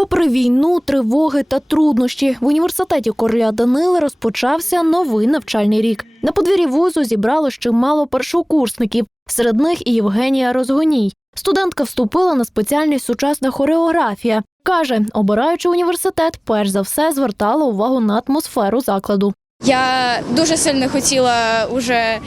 Попри війну, тривоги та труднощі, в університеті короля Данили розпочався новий навчальний рік. На подвір'ї вузу зібрало чимало першокурсників. Серед них і Євгенія Розгоній. Студентка вступила на спеціальність сучасна хореографія. Каже, обираючи університет, перш за все звертала увагу на атмосферу закладу. Я дуже сильно хотіла уже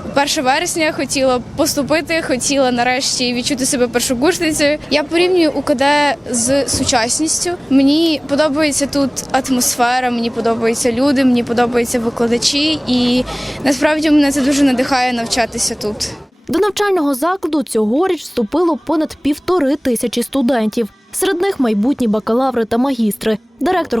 1 вересня, хотіла поступити, хотіла нарешті відчути себе першокурсницею. Я порівнюю УКД з сучасністю. Мені подобається тут атмосфера, мені подобаються люди, мені подобаються викладачі, і насправді мене це дуже надихає навчатися тут. До навчального закладу цьогоріч вступило понад півтори тисячі студентів. Серед них майбутні бакалаври та магістри. Директор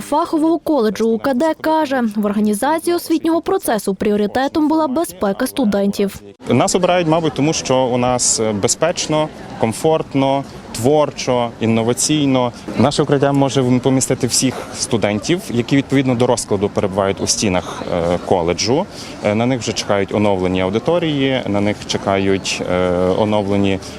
фахового коледжу УКД каже, в організації освітнього процесу пріоритетом була безпека студентів. Нас обирають, мабуть, тому що у нас безпечно, комфортно, творчо, інноваційно. Наше укриття може помістити всіх студентів, які відповідно до розкладу перебувають у стінах е, коледжу. Е, На них вже чекають оновлені аудиторії, на них чекають е, оновлені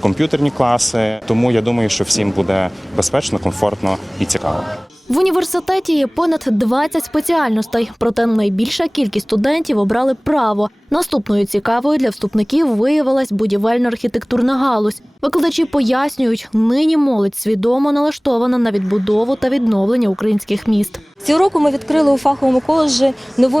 комп'ютерні класи. Тому я думаю, що всім буде безпечно, комфортно і цікаво. В університеті є понад 20 спеціальностей, проте найбільша кількість студентів обрали право. Наступною цікавою для вступників виявилась будівельно-архітектурна галузь. Викладачі пояснюють, нині молодь свідомо налаштована на відбудову та відновлення українських міст. Цього року ми відкрили у фаховому коледжі нову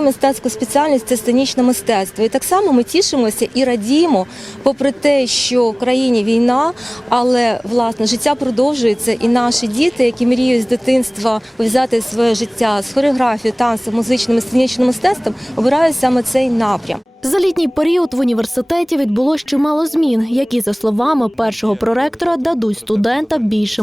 мистецьку спеціальність це сценічне мистецтво. І так само ми тішимося і радіємо, попри те, що в країні війна, але власне життя продовжується, і наші діти, які мріють з дитинства пов'язати своє життя з хореографією, танцем, музичним і сценічним мистецтвом, обирають саме цей напрям. За літній період в університеті відбулось чимало змін, які, за словами першого проректора, дадуть студентам більше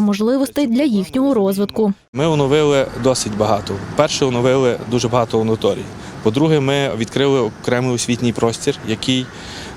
можливостей для їхнього розвитку. Ми оновили досить багато. Перше, оновили дуже багато аудиторій. По-друге, ми відкрили окремий освітній простір, який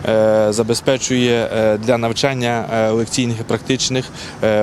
е, забезпечує е, для навчання е, лекційних і практичних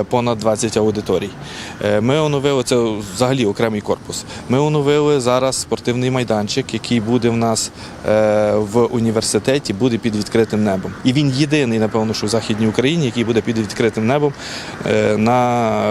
понад 20 аудиторій. Ми оновили це взагалі окремий корпус. Ми оновили зараз спортивний майданчик, який буде в нас в університеті, буде під відкритим небом. І він єдиний, напевно, що в Західній Україні, який буде під відкритим небом на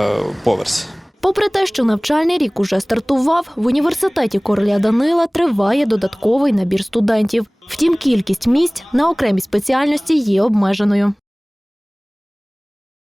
поверсі. Попри те, що навчальний рік уже стартував, в університеті короля Данила триває додатковий набір студентів. Втім, кількість місць на окремій спеціальності є обмеженою.